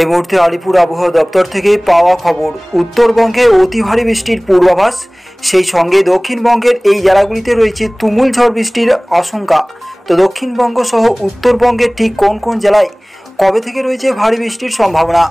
এই মুহূর্তে আলিপুর আবহাওয়া দপ্তর থেকে পাওয়া খবর। উত্তরবঙ্গে অতি ভারী বৃষ্টির পূর্বাভাস। সেই সঙ্গে দক্ষিণবঙ্গের এই জেলাগুলিতে রয়েছে তুমুল ঝড় বৃষ্টির আশঙ্কা। তো দক্ষিণবঙ্গ সহ উত্তরবঙ্গের ঠিক কোন কোন জেলায় কবে থেকে রয়েছে ভারী বৃষ্টির সম্ভাবনা?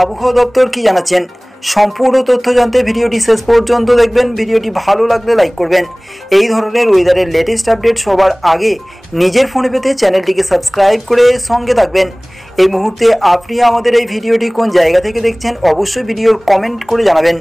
আবহাওয়া দপ্তর কি জানাচ্ছেন? সম্পূর্ণ তথ্য জানতে ভিডিওটি শেষ পর্যন্ত দেখবেন। ভিডিওটি ভালো লাগলে লাইক করবেন। এই ধরনের ওয়েদারের লেটেস্ট আপডেট সবার আগে নিজের ফোনে পেতে চ্যানেলটিকে সাবস্ক্রাইব করে সঙ্গে থাকবেন। এই মুহূর্তে আপনি আমাদের এই ভিডিওটি কোন জায়গা থেকে দেখছেন অবশ্যই ভিডিওর কমেন্ট করে জানাবেন।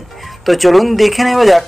তো চলুন দেখে নেওয়া যাক।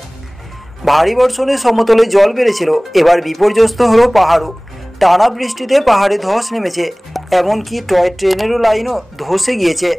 ভারী বর্ষণে সমতলে জল বেড়েছিল, এবার বিপর্যস্ত হলো পাহাড়ও। টানা বৃষ্টিতে পাহাড়ে ধস নেমেছে, এমনকি টয় ট্রেনেরও লাইনও ধসে গিয়েছে।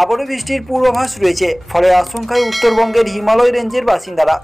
আবারও বৃষ্টির পূর্বাভাস রয়েছে, ফলে আশঙ্কায় উত্তরবঙ্গের হিমালয় রেঞ্জের বাসিন্দারা।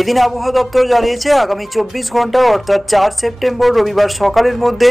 এদিন আবহাওয়া দপ্তর জানিয়েছে, আগামী চব্বিশ ঘণ্টা অর্থাৎ চার সেপ্টেম্বর রবিবার সকালের মধ্যে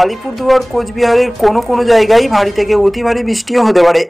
আলিপুরদুয়ার, কোচবিহারের কোনো কোনো জায়গায় ভারী থেকে অতি ভারী বৃষ্টিও হতে পারে।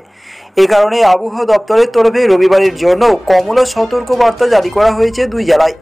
এ কারণে আবহাওয়া দপ্তরের তরফে রবিবারের জন্য কমলা সতর্ক বার্তা জারি করা হয়েছে দুই জেলায়।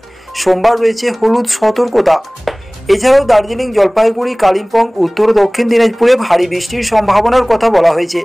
সোমবার রয়েছে হলুদ সতর্কতা। এছাড়াও দার্জিলিং, জলপাইগুড়ি, কালিম্পং, উত্তর দক্ষিণ দিনাজপুরে ভারী বৃষ্টির সম্ভাবনার কথা বলা হয়েছে।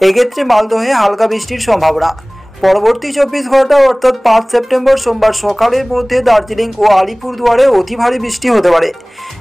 এক্ষেত্রে মালদহে হালকা বৃষ্টির সম্ভাবনা। পরবর্তী চব্বিশ ঘণ্টা, অর্থাৎ পাঁচ সেপ্টেম্বর সোমবার সকালের মধ্যে দার্জিলিং ও আলিপুরদুয়ারে অতি ভারী বৃষ্টি হতে পারে।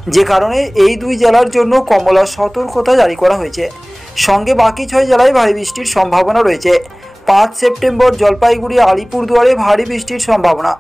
যে কারণে এই দুই জেলার জন্য কমলা সতর্কতা জারি করা হয়েছে। সঙ্গে বাকি ছয় জেলায় ভারী বৃষ্টির সম্ভাবনা রয়েছে। পাঁচ সেপ্টেম্বর জলপাইগুড়ি আলিপুরদুয়ারে ভারী বৃষ্টির সম্ভাবনা।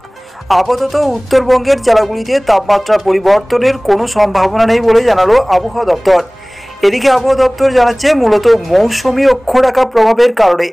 আপাতত উত্তরবঙ্গের জেলাগুলিতে তাপমাত্রা পরিবর্তনের কোনো সম্ভাবনা নেই বলে জানালো আবহাওয়া দপ্তর। এদিকে আবহাওয়া দপ্তর জানাচ্ছে, মূলত মৌসুমি অক্ষরেখা প্রভাবের কারণে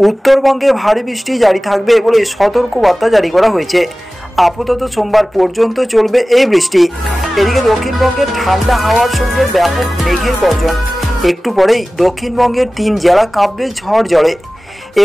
উত্তরবঙ্গে ভারী বৃষ্টি জারি থাকবে বলে সতর্কবার্তা জারি করা হয়েছে। আপাতত সোমবার পর্যন্ত চলবে এই বৃষ্টি। এদিকে দক্ষিণবঙ্গের ঠান্ডা হাওয়ার সঙ্গে ব্যাপক মেঘের গর্জন। একটু পরেই দক্ষিণবঙ্গের তিন জেলা কাঁপবে ঝড় জলে।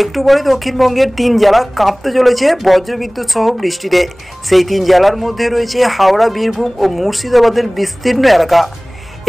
একটু পরে দক্ষিণবঙ্গের তিন জেলা কাঁপতে চলেছে বজ্রবিদ্যুৎ সহ বৃষ্টিতে। সেই তিন জেলার মধ্যে রয়েছে হাওড়া, বীরভূম ও মুর্শিদাবাদের বিস্তীর্ণ এলাকা।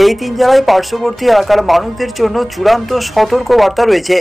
এই তিন জেলায় পার্শ্ববর্তী এলাকার মানুষদের জন্য চূড়ান্ত সতর্কবার্তা রয়েছে।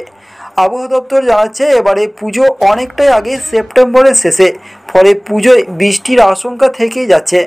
আবহাওয়া দপ্তর জানাচ্ছে, এবারে পুজো অনেকটাই আগে সেপ্টেম্বরের শেষে, ফলে পুজোয় বৃষ্টির আশঙ্কা থেকেই যাচ্ছে।